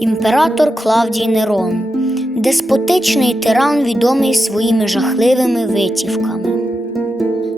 Імператор Клавдій Нерон деспотичний тиран, відомий своїми жахливими витівками.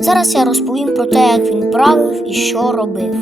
Зараз я розповім про те, як він правив і що робив.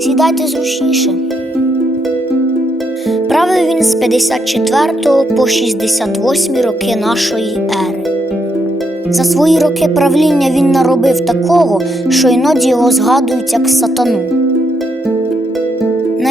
Сідайте зручніше. Правив він з 54 по 68 роки нашої ери. За свої роки правління він наробив такого, що іноді його згадують як сатану.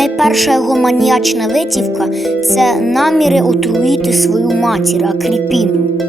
Найперша його маніячна витівка це наміри отруїти свою матір Акріпіну.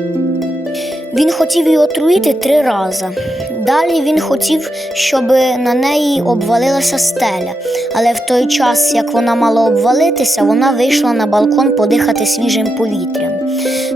Він хотів її отруїти три рази. Далі він хотів, щоб на неї обвалилася стеля, але в той час, як вона мала обвалитися, вона вийшла на балкон подихати свіжим повітрям.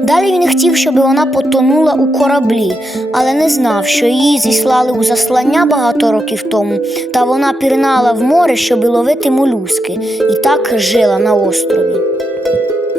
Далі він хотів, щоб вона потонула у кораблі, але не знав, що її зіслали у заслання багато років тому, та вона пірнала в море, щоб ловити молюски, і так жила на острові.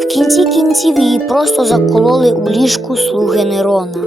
Кінці кінців її просто закололи у ліжку слуги Нерона.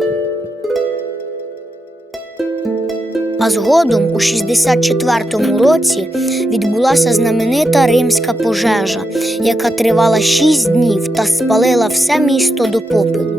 А згодом, у 64-му році, відбулася знаменита римська пожежа, яка тривала 6 днів та спалила все місто до попелу.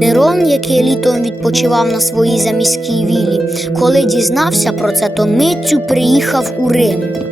Нерон, який літом відпочивав на своїй заміській вілі, коли дізнався про це, то миттю приїхав у Рим.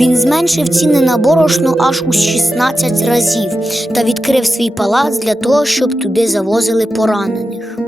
Він зменшив ціни на борошно аж у 16 разів та відкрив свій палац для того, щоб туди завозили поранених.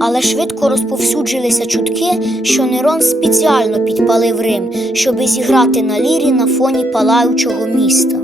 Але швидко розповсюджилися чутки, що Нерон спеціально підпалив Рим, щоби зіграти на лірі на фоні палаючого міста.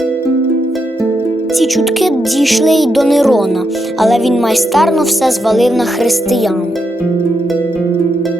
Ці чутки дійшли й до Нерона, але він майстерно все звалив на християн.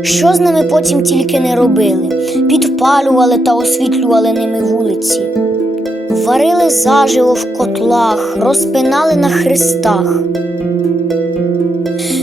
Що з ними потім тільки не робили, підпалювали та освітлювали ними вулиці, варили заживо в котлах, розпинали на хрестах.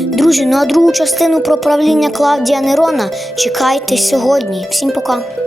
Друзі, ну а другу частину про правління Клавдія Нерона чекайте сьогодні. Всім пока!